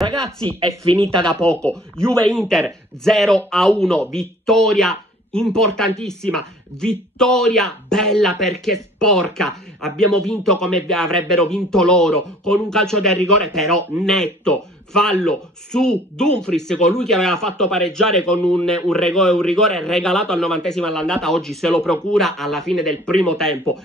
Ragazzi, è finita da poco. Juve-Inter 0 a 1, vittoria importantissima, vittoria bella perché sporca. Abbiamo vinto come avrebbero vinto loro, con un calcio del rigore però netto fallo su Dumfries, colui che aveva fatto pareggiare con un, un, rigore, un rigore regalato al novantesimo all'andata, oggi se lo procura alla fine del primo tempo.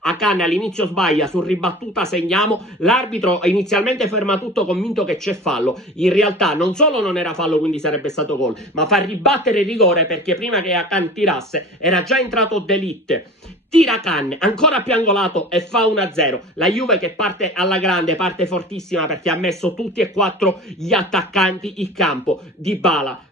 Akan all'inizio sbaglia, su ribattuta segniamo, l'arbitro inizialmente ferma tutto convinto che c'è fallo, in realtà non solo non era fallo quindi sarebbe stato gol, ma fa ribattere il rigore perché prima che Akan tirasse era già entrato D'Elite tira canne, ancora più angolato e fa 1-0. La Juve che parte alla grande, parte fortissima perché ha messo tutti e quattro gli attaccanti in campo. Dybala,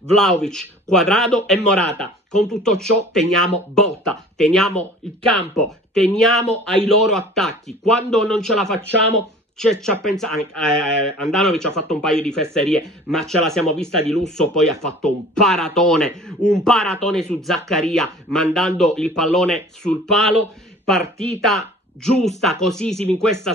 Vlaovic, Quadrado e Morata. Con tutto ciò teniamo botta, teniamo il campo, teniamo ai loro attacchi. Quando non ce la facciamo ci ha pensato eh, Andanovic ha fatto un paio di fesserie ma ce la siamo vista di lusso poi ha fatto un paratone un paratone su Zaccaria mandando il pallone sul palo partita giusta, così in questa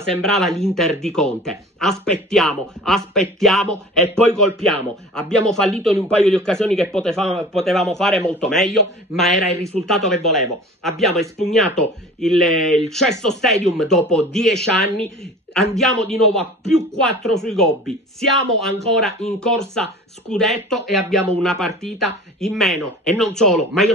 sembrava l'Inter di Conte. Aspettiamo, aspettiamo e poi colpiamo. Abbiamo fallito in un paio di occasioni che potevamo fare molto meglio, ma era il risultato che volevo. Abbiamo espugnato il, il Cesso Stadium dopo dieci anni Andiamo di nuovo a più 4 sui gobbi. Siamo ancora in corsa scudetto e abbiamo una partita in meno. E non solo, ma io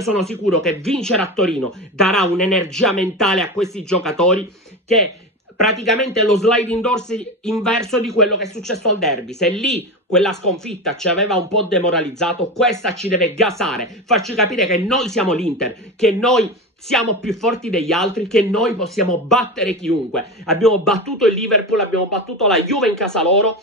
sono sicuro che vincere a Torino darà un'energia mentale a questi giocatori che praticamente lo sliding doors inverso di quello che è successo al derby. Se lì quella sconfitta ci aveva un po' demoralizzato, questa ci deve gasare, farci capire che noi siamo l'Inter, che noi siamo più forti degli altri, che noi possiamo battere chiunque. Abbiamo battuto il Liverpool, abbiamo battuto la Juve in casa loro,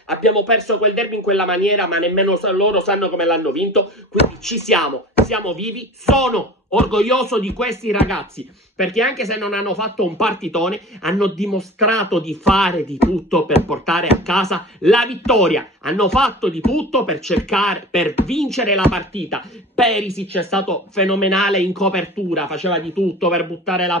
abbiamo perso quel derby in quella maniera, ma nemmeno loro sanno come l'hanno vinto, quindi ci siamo, siamo vivi, sono orgoglioso di questi ragazzi perché anche se non hanno fatto un partitone hanno dimostrato di fare di tutto per portare a casa la vittoria. Hanno fatto di tutto per cercare per vincere la partita. Perisic è stato fenomenale in copertura faceva di tutto per buttare la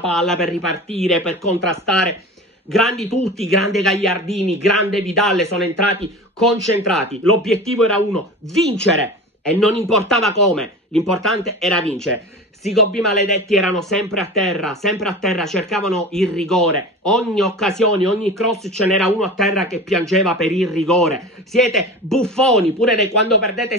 palla per ripartire per contrastare. Grandi tutti, grande Gagliardini, grande Vidalle sono entrati concentrati. L'obiettivo era uno, vincere e non importava come, l'importante era vincere Sti gobbi maledetti erano sempre a terra, sempre a terra, cercavano il rigore. Ogni occasione, ogni cross ce n'era uno a terra che piangeva per il rigore. Siete buffoni, pure quando perdete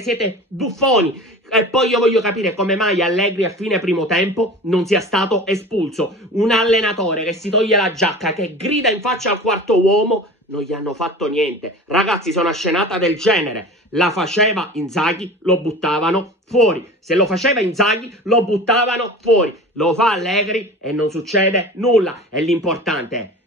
siete buffoni. E poi io voglio capire come mai Allegri a fine primo tempo non sia stato espulso. Un allenatore che si toglie la giacca, che grida in faccia al quarto uomo, non gli hanno fatto niente. Ragazzi, sono una scenata del genere. La faceva Inzaghi, lo buttavano fuori. Se lo faceva Inzaghi, lo buttavano fuori. Lo fa Allegri e non succede nulla. E l'importante è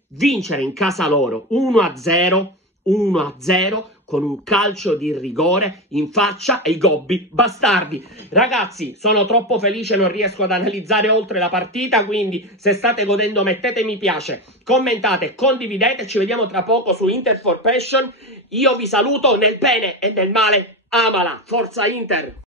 vincere in casa loro 1-0, 1-0 con un calcio di rigore in faccia ai gobbi bastardi. Ragazzi, sono troppo felice, non riesco ad analizzare oltre la partita, quindi se state godendo mettete mi piace, commentate, condividete, ci vediamo tra poco su Inter for Passion. Io vi saluto nel bene e nel male. Amala, forza Inter!